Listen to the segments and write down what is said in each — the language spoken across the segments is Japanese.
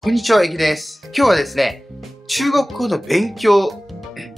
こんにちは、えきです。今日はですね、中国語の勉強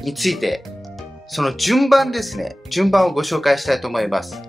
について、その順番ですね、順番をご紹介したいと思います。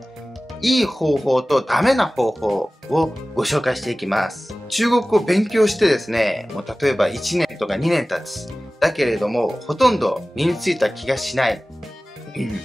いい方法とダメな方法をご紹介していきます。中国語を勉強してですね、もう例えば1年とか2年経つ。だけれども、ほとんど身についた気がしない。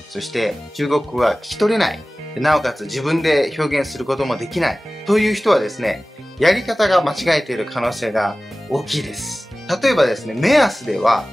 そして中国語が聞き取れない。なおかつ自分で表現することもできない。という人はですね、やり方が間違えている可能性が大きいです。例えばですね、目安では、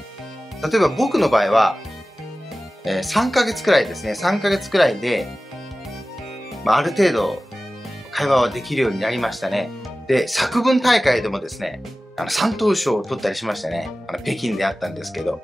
例えば僕の場合は、え、3ヶ月くらいですね、3ヶ月くらいで、まあ、ある程度会話はできるようになりましたね。で、作文大会でもですね、あの、三等賞を取ったりしましたね。あの、北京であったんですけど、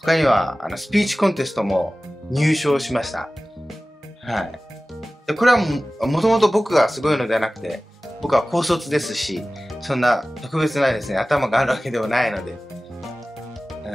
他には、あの、スピーチコンテストも入賞しました。はい。で、これはも、ともと僕がすごいのではなくて、僕は高卒ですし、そんな特別なですね、頭があるわけではないので、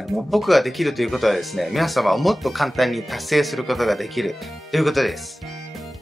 もう僕ができるということはですね、皆様はもっと簡単に達成することができるということです。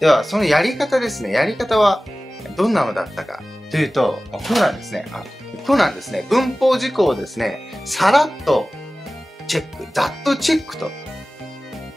では、そのやり方ですね、やり方はどんなのだったかというと、こうなんですね。あこうなんですね。文法事項をですね、さらっとチェック、ざっとチェックと。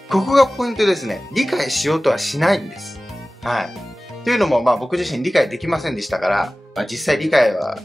ここがポイントですね。理解しようとはしないんです。はい。というのも、まあ僕自身理解できませんでしたから、まあ、実際理解は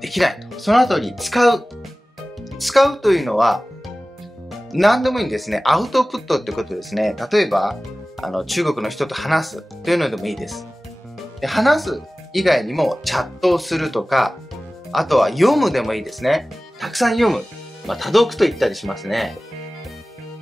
できないと。その後に使う。使うというのは、何でもいいんですね。アウトプットってことですね。例えば、あの、中国の人と話すというのでもいいです。で話す以外にもチャットをするとか、あとは読むでもいいですね。たくさん読む。まあ、多読と言ったりしますね。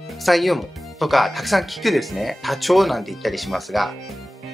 たくさん読むとか、たくさん聞くですね。多聴なんて言ったりしますが、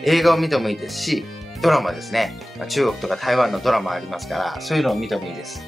映画を見てもいいですし、ドラマですね。まあ、中国とか台湾のドラマありますから、そういうのを見てもいいです。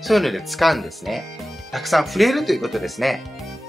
そういうので使うんですね。たくさん触れるということですね。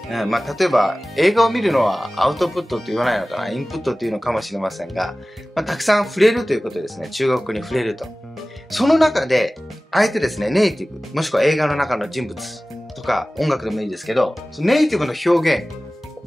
うん、まあ、例えば、映画を見るのはアウトプットと言わないのかな、インプットというのかもしれませんが、まあ、たくさん触れるということですね。中国に触れると。その中で、相手ですね、ネイティブ、もしくは映画の中の人物とか音楽でもいいですけど、そのネイティブの表現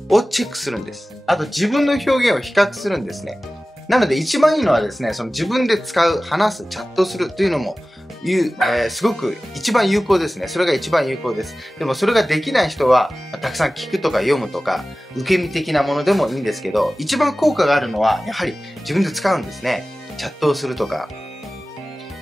をチェックするんです。あと自分の表現を比較するんですね。なので一番いいのはですね、その自分で使う、話す、チャットするというのも、いう、えー、すごく一番有効ですね。それが一番有効です。でもそれができない人は、たくさん聞くとか読むとか、受け身的なものでもいいんですけど、一番効果があるのは、やはり自分で使うんですね。チャットをするとか。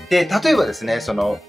で、例えばですね、その、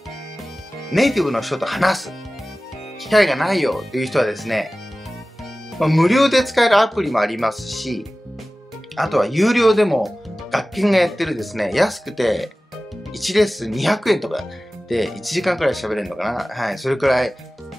ネイティブの人と話す機会がないよっていう人はですね、まあ、無料で使えるアプリもありますし、あとは有料でも学研がやってるですね、安くて1レッスン200円とかで1時間くらい喋れるのかなはい、それくらい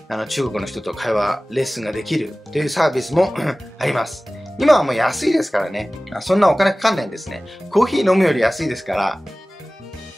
あの中国の人と会話、レッスンができるというサービスも あります。今はもう安いですからね。そんなお金かかんないんですね。コーヒー飲むより安いですから、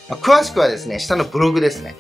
まあ、詳しくはですね、下のブログですね。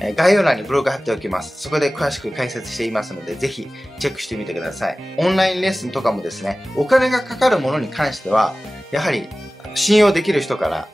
え概要欄にブログ貼っておきます。そこで詳しく解説していますので、ぜひチェックしてみてください。オンラインレッスンとかもですね、お金がかかるものに関しては、やはり信用できる人から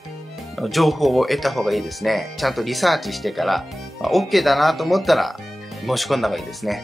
情報を得た方がいいですね。ちゃんとリサーチしてから、まあ、OK だなと思ったら申し込んだ方がいいですね。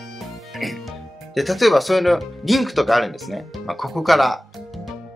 で、例えばそういうのリンクとかあるんですね。まあ、ここから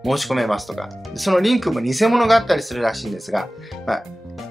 申し込めますとか。そのリンクも偽物があったりするらしいんですが、まあ、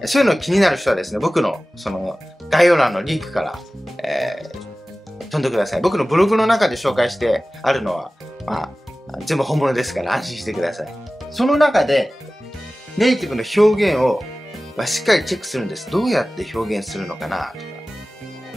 そういうの気になる人はですね、僕のその概要欄のリンクから、えー、飛んでください。僕のブログの中で紹介してあるのは、まあ、全部本物ですから安心してください。その中で、ネイティブの表現を、まあ、しっかりチェックするんです。どうやって表現するのかな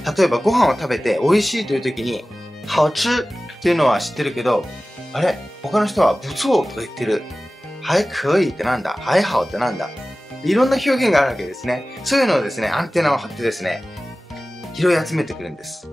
とか。例えばご飯を食べて美味しいという時に、好吃っていうのは知ってるけど、あれ？他の人は不错とか言ってる。はい可以ってなんだ？はい好ってなんだ？いろんな表現があるわけですね。そういうのをですね、アンテナを張ってですね、拾い集めてくるんです。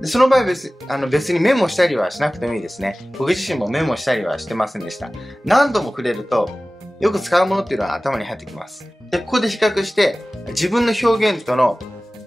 でその場合別あの別にメモしたりはしなくてもいいですね。僕自身もメモしたりはしてませんでした。何度も触れると、よく使うものっていうのは頭に入ってきます。で、ここで比較して、自分の表現との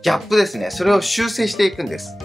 ギャップですね。それを修正していくんです。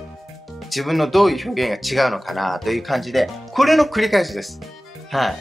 自分のどういう表現が違うのかなという感じで、これの繰り返しです。は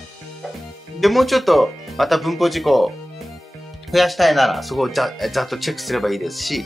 い。で、もうちょっと、また文法事項増やしたいなら、そこをざざっとチェックすればいいですし、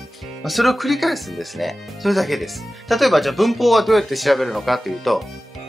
それを繰り返すんですね。それだけです。例えば、じゃあ文法はどうやって調べるのかというと、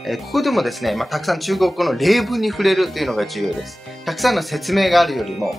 えここでもですね、まあ、たくさん中国語の例文に触れるというのが重要です。たくさんの説明があるよりも、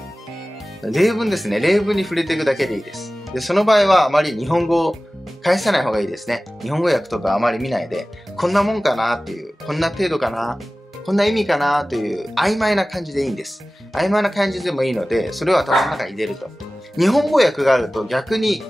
例文ですね、例文に触れていくだけでいいです。で、その場合はあまり日本語を返さない方がいいですね。日本語訳とかあまり見ないで、こんなもんかなっていう、こんな程度かな、こんな意味かなという曖昧な感じでいいんです。曖昧な感じでもいいので、それを頭の中に入れると。日本語訳があると逆に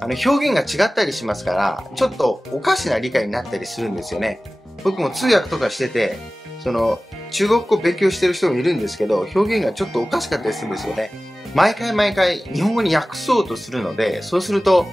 あの表現が違ったりしますから、ちょっとおかしな理解になったりするんですよね。僕も通訳とかしてて、その中国語勉強してる人もいるんですけど、表現がちょっとおかしかったりするんですよね。毎回毎回日本語に訳そうとするので、そうすると、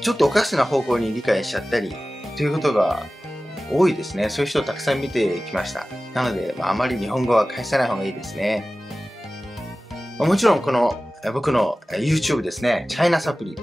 ちょっとおかしな方向に理解しちゃったり、ということが多いですね。そういう人をたくさん見てきました。なので、まあ、あまり日本語は返さない方がいいですね。もちろんこの僕の YouTube ですね、チャイナサプリ、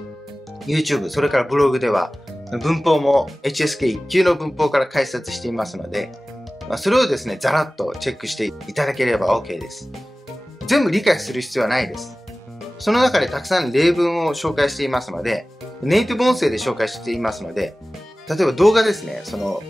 YouTube、それからブログでは文法も HSK1 級の文法から解説していますので、まあ、それをですね、ざらっとチェックしていただければ OK です。全部理解する必要はないです。その中でたくさん例文を紹介していますので、ネイティブ音声で紹介していますので、例えば動画ですね、その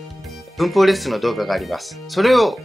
文法レッスンの動画があります。それを、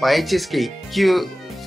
まあ、HSK1 級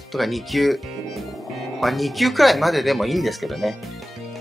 とか2級、まあ、2級くらいまででもいいんですけどね。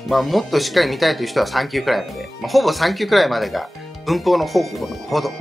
まあ、もっとしっかり見たいという人は3級くらいまで。まあ、ほぼ3級くらいまでが文法の方法のほど、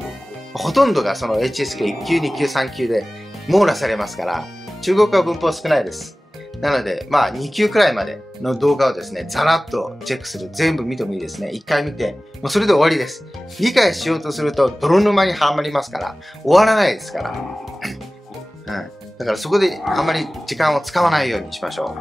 ほとんどがその HSK1 級、2級、3級で網羅されますから、中国は文法少ないです。なので、まあ、2級くらいまでの動画をですね、ざらっとチェックする。全部見てもいいですね。1回見て、もうそれで終わりです。理解しようとすると、泥沼にはまりますから、終わらないですから。うん。だからそこであまり時間を使わないようにしましょ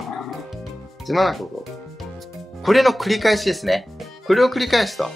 う。つまらなくこう。これの繰り返しですね。これを繰り返すと。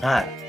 はい。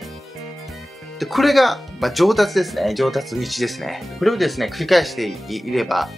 で、これが、まあ、上達ですね。上達の道ですね。これをですね、繰り返していれば、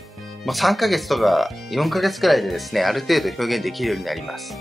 まあ、3ヶ月とか4ヶ月くらいでですね、ある程度表現できるようになります。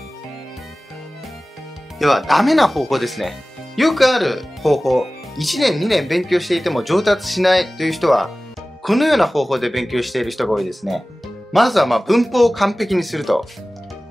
では、ダメな方法ですね。よくある方法。1年2年勉強していても上達しないという人は、このような方法で勉強している人が多いですね。まずはま文法を完璧にすると。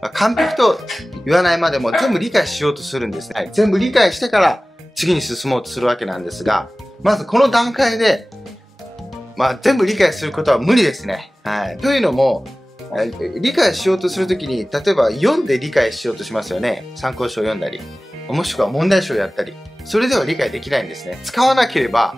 まあ、完璧と言わないまでも全部理解しようとするんですね。全部理解してから次に進もうとするわけなんですが、まずこの段階で、まあ、全部理解することは無理ですね。はい。というのも、理解しようとするときに、例えば読んで理解しようとしますよね。参考書を読んだり。もしくは問題集をやったり。それでは理解できないんですね。使わなければ、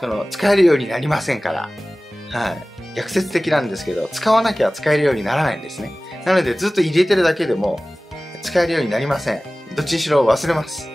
その、使えるようになりませんから。はい。逆説的なんですけど、使わなきゃ使えるようにならないんですね。なので、ずっと入れてるだけでも、使えるようになりません。どっちにしろ忘れます。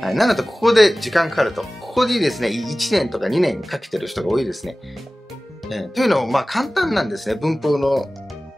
はい。なので、ここで時間かかると。ここですね、1年とか2年かけてる人が多いですね。えというのも、まあ簡単なんですね。文法の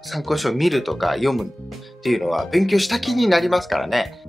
参考書を見るとか読むっていうのは勉強した気になりますからね。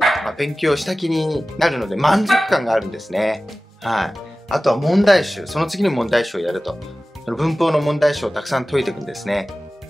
まあ、勉強した気になるので満足感があるんですね。はい。あとは問題集。その次に問題集をやると。その文法の問題集をたくさん解いていくんですね。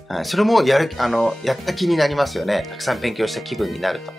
はい。それもやる、あの、やった気になりますよね。たくさん勉強した気分になると。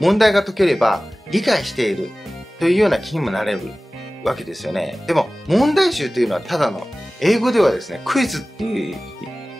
問題が解ければ理解しているというような気にもなれるわけですよね。でも、問題集というのはただの、英語ではですね、クイズっていう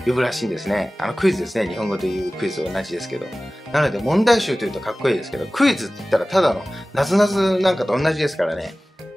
呼ぶらしいんですね。あのクイズですね。日本語で言うクイズと同じですけど。なので問題集というとかっこいいですけど、クイズって言ったらただのなぞなぞなんかと同じですからね。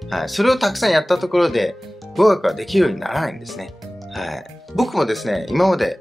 はい。それをたくさんやったところで、語学ができるようにならないんですね。はい。僕もですね、今まで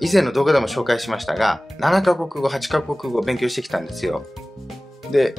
以前の動画でも紹介しましたが、7カ国語、8カ国語を勉強してきたんですよ。で、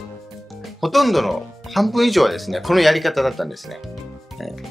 ほとんどの半分以上はですね、このやり方だったんですね。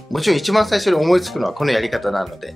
もちろん一番最初に思いつくのはこのやり方なので、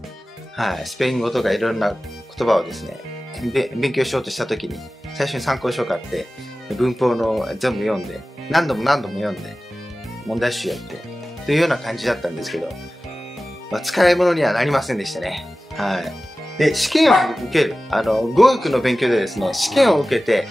はい、スペイン語とかいろんな言葉をですね、勉強しようとした時に、最初に参考書を買って、文法の全部読んで、何度も何度も読んで、問題集やって、というような感じだったんですけど、まあ、使い物にはなりませんでしたね。はい。で、試験を受ける。あの、語学の勉強でですね、試験を受けて、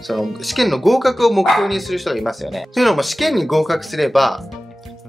その試験の合格を目標にする人がいますよね。というのも試験に合格すれば、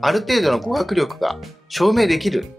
ある程度の語学力が証明できる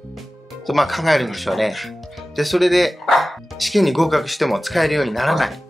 とまあ考えるんでしょうね。で、それで試験に合格しても使えるようにならない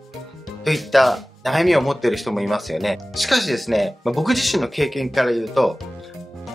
といった悩みを持っている人もいますよね。しかしですね、まあ、僕自身の経験から言うと、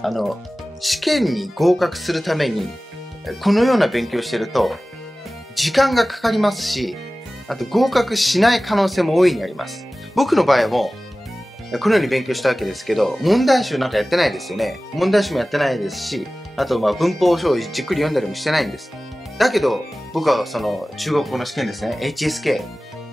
あの、試験に合格するために、このような勉強してると、時間がかかりますし、あと合格しない可能性も大いにあります。僕の場合も、このように勉強したわけですけど、問題集なんかやってないですよね。問題集もやってないですし、あとまあ文法書をじっくり読んだりもしてないんです。だけど、僕はその中国語の試験ですね、HSK。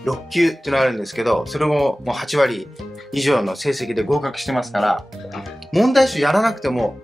6級っていうのがあるんですけど、それももう8割以上の成績で合格してますから、問題集やらなくても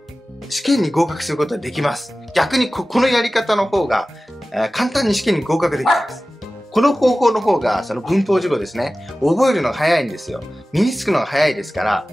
試験に合格することはできます。逆にこのやり方の方が、えー、簡単に試験に合格できます。この方法の方が、その文法事項ですね、覚えるのが早いんですよ。身につくのが早いですから、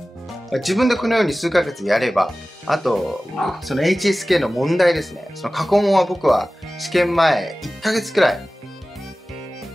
自分でこのように数ヶ月やれば、あと、その HSK の問題ですね。その過去問は僕は試験前1ヶ月くらい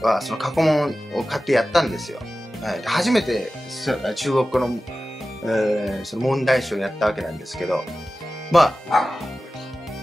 はその過去問を買ってやったんですよ。はい、初めて中国語の,、えー、その問題集をやったわけなんですけど、まあ、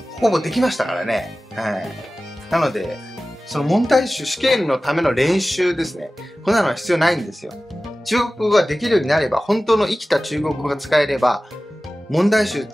ほぼできましたからね。はい、なので、その問題集、試験のための練習ですね。こんなのは必要ないんですよ。中国語ができるようになれば、本当の生きた中国語が使えれば、問題集、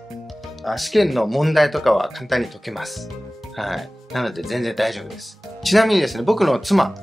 試験の問題とかは簡単に解けます。はい。なので全然大丈夫です。ちなみにですね、僕の妻、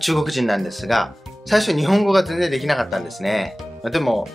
中国人なんですが、最初日本語が全然できなかったんですね。でも、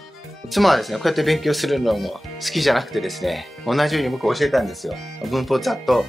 妻はですね、こうやって勉強するのも好きじゃなくてですね、同じように僕教えたんですよ。文法ざっと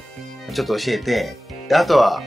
ちょっと教えて、で、あとは、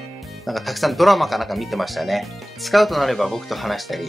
なんかたくさんドラマかなんか見てましたね。使うとなれば僕と話したり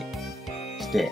して、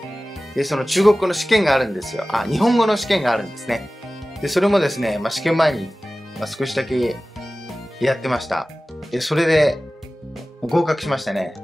で、その中国語の試験があるんですよ。あ、日本語の試験があるんですね。で、それもですね、まあ、試験前に、まあ、少しだけやってました。で、それで合格しましたね。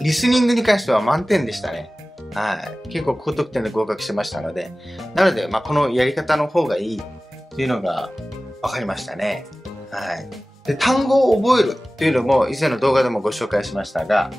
リスニングに関しては満点でしたね。はい。結構高得点で合格してましたので。なので、まあ、このやり方の方がいいっていうのが分かりましたね。はい。で、単語を覚えるっていうのも以前の動画でもご紹介しましたが、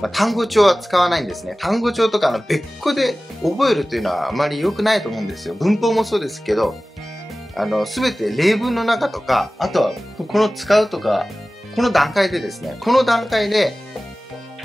まあ、単語帳は使わないんですね。単語帳とかの別個で覚えるというのはあまり良くないと思うんですよ。文法もそうですけど、あの、すべて例文の中とか、あとはこの使うとか、この段階でですね、この段階で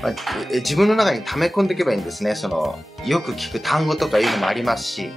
まあ、自分の中に溜め込んでいけばいいんですね。その、よく聞く単語とかいうのもありますし、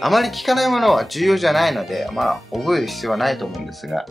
あまり聞かないものは重要じゃないので、まあ、覚える必要はないと思うんですが、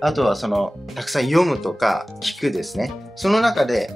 あとはその、たくさん読むとか聞くですね。その中で、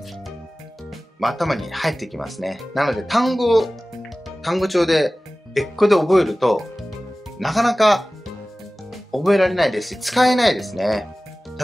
まあ、頭に入ってきますね。なので、単語、単語帳で別個で覚えると、なかなか覚えられないですし、使えないですね。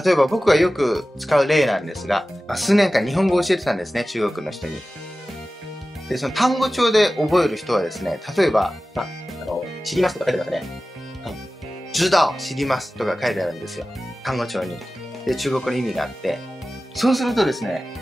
例えば僕がよく使う例なんですが、まあ、数年間日本語を教えてたんですね、中国の人に。で、その単語帳で覚える人はですね、例えば、まあ、あの、知りますとか書いてますね。知道、知りますとか書いてあるんですよ。単語帳に。で、中国語の意味があって。そうするとですね、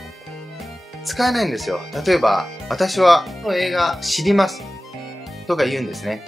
使えないんですよ。例えば、私はこの映画知りますとか言うんですね。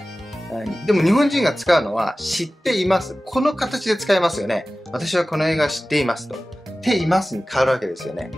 でも日本人が使うのは知っています。この形で使えますよね。私はこの映画知っていますと。ていますに変わるわけですよね。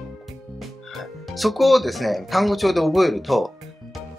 そこをですね、単語帳で覚えると、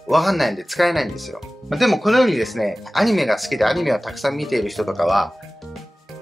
わかんないんで使えないんですよ。でもこのようにですね、アニメが好きでアニメをたくさん見ている人とかは、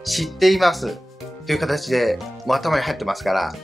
知っていますという形でもう頭に入ってますから、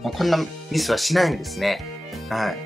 もうこんなミスはしないんですね。はい。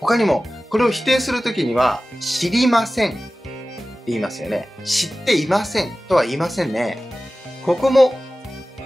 他にも、これを否定するときには、知りませんって言いますよね。知っていませんとは言いませんね。ここも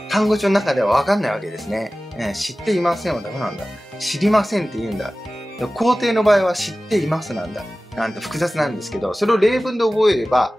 単語帳の中ではわかんないわけですね。え知っていませんはダメなんだ。知りませんって言うんだ。肯定の場合は知っていますなんだ。なんて複雑なんですけど、それを例文で覚えれば、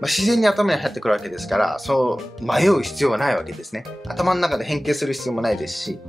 まあ、自然に頭に入ってくるわけですから、そう迷う必要はないわけですね。頭の中で変形する必要もないですし、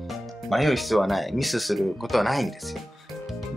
迷う必要はない、ミスすることはないんですよ。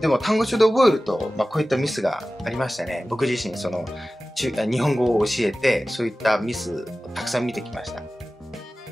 でも単語帳で覚えると、まあ、こういったミスがありましたね。僕自身、その中、日本語を教えて、そういったミスをたくさん見てきました。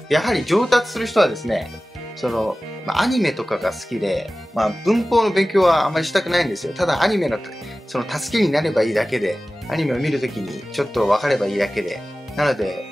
やはり上達する人はですね、その、まあ、アニメとかが好きで、まあ、文法の勉強はあまりしたくないんですよ。ただアニメの、その助けになればいいだけで、アニメを見るときにちょっと分かればいいだけで、なので、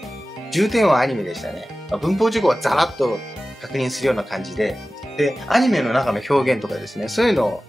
重点はアニメでしたね。まあ、文法事項はザラッと確認するような感じで、で、アニメの中の表現とかですね、そういうのを、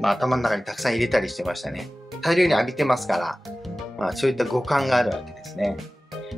まあ、頭の中にたくさん入れたりしてましたね。大量に浴びてますから、まあ、そういった五感があるわけですね。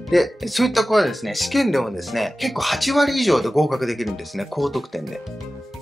で、そういった子はですね、試験でもですね、結構8割以上で合格できるんですね、高得点で。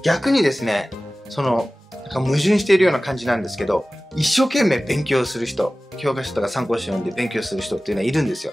逆にですね、その、矛盾しているような感じなんですけど、一生懸命勉強する人、教科書とか参考書読んで勉強する人っていうのはいるんですよ。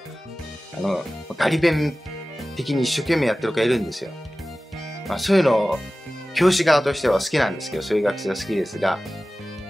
あの、ガリ勉的に一生懸命やってる子がいるんですよ。まあそういうのを、教師側としては好きなんですけど、そういう学生は好きですが、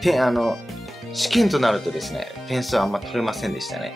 で、あの、試験となるとですね、点数はあんま取れませんでしたね。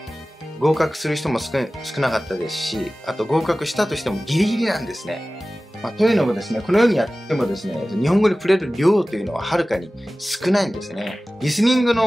合格する人も少なかったですし、あと合格したとしてもギリギリなんですね。まあ、というのもですね、このようにやってもですね、日本語に触れる量というのははるかに少ないんですね。リスニングの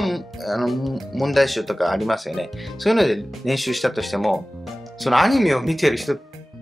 あの問題集とかありますよね。そういうので練習したとしても、そのアニメを見てる人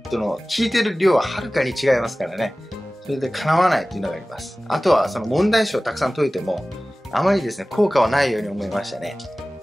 との聞いてる量ははるかに違いますからね。それで叶わないというのがあります。あとはその問題集をたくさん解いても、あまりですね、効果はないように思いましたね。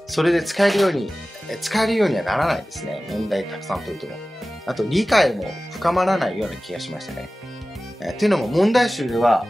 それで使えるように、使えるようにはならないですね。問題たくさん解いても。あと理解も深まらないような気がしましたね。えっていうのも問題集では、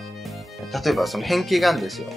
例えばその変形があるんですよ。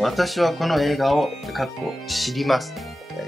私はこの映画を、かっこ知ります。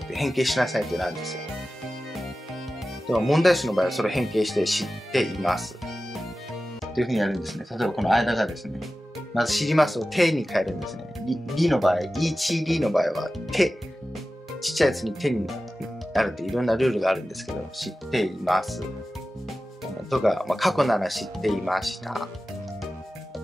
変形しなさいってなるんですよ。でも問題集の場合はそれを変形して知っています。というふうにやるんですね。例えばこの間がですね、まず知りますを手に変えるんですね。りの場合、1D の場合は手、ちっちゃいやつに手になるっていろんなルールがあるんですけど、知っています。とか、まあ、過去なら知っていました。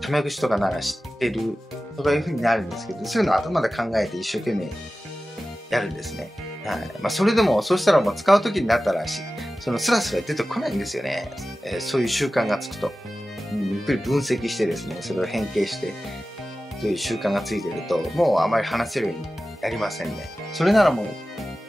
タメ口とかなら知ってるとかいうふうになるんですけど、そういうのを頭で考えて一生懸命やるんですね。はい。まあ、それでも、そうしたらもう使う時になったらし、そのスラスラ出てこないんですよね。えー、そういう習慣がつくと。ゆっくり分析してですね、それを変形して、という習慣がついてると、もうあまり話せるようになりませんね。それならもう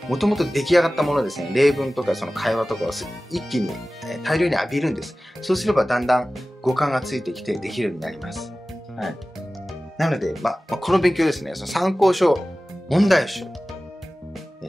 もともと出来上がったものですね、例文とかその会話とかを一気に大量に浴びるんです。そうすればだんだん五感がついてきてできるようになります。はい。なので、まあ、この勉強ですね、その参考書、問題集、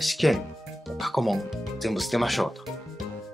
試験、過去問、全部捨てましょうと。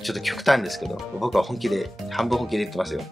ちょっと極端ですけど、僕は本気で、半分本気で言ってますよ。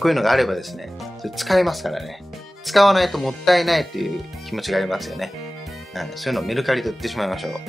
こういうのがあればですね、使えますからね。使わないともったいないっていう気持ちがありますよね。はい、そういうのをメルカリで売ってしまいましょう。はい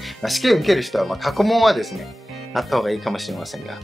まあ、試験受ける人は、まあ、過去問はですね、あった方がいいかもしれませんが、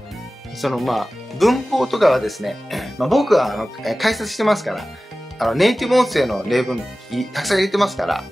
そのまあ、文法とかはですね、まあ、僕はあの解説してますから、あのネイティブ音声の例文たくさん入れてますから、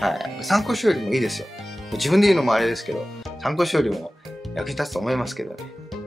はい、参考書よりもいいですよ。自分で言うのもあれですけど、参考書よりも役に立つと思いますけどね。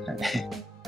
はい、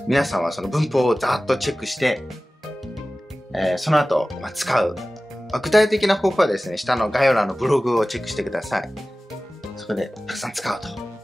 皆さんはその文法をざーっとチェックして、えー、その後、まあ、使う、具体的な方法はですね、下の概要欄のブログをチェックしてください。そこでたくさん使うと。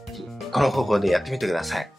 この方法でやってみてください。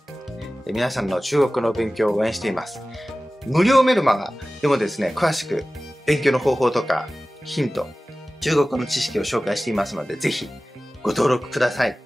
皆さんの中国の勉強を応援しています。無料メルマガでもですね、詳しく勉強の方法とかヒント、中国の知識を紹介していますので、ぜひご登録ください。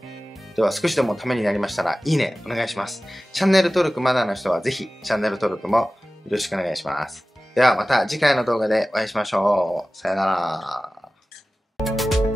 では少しでもためになりましたら、いいねお願いします。チャンネル登録まだの人はぜひチャンネル登録もよろしくお願いします。ではまた次回の動画でお会いしましょう。さよなら。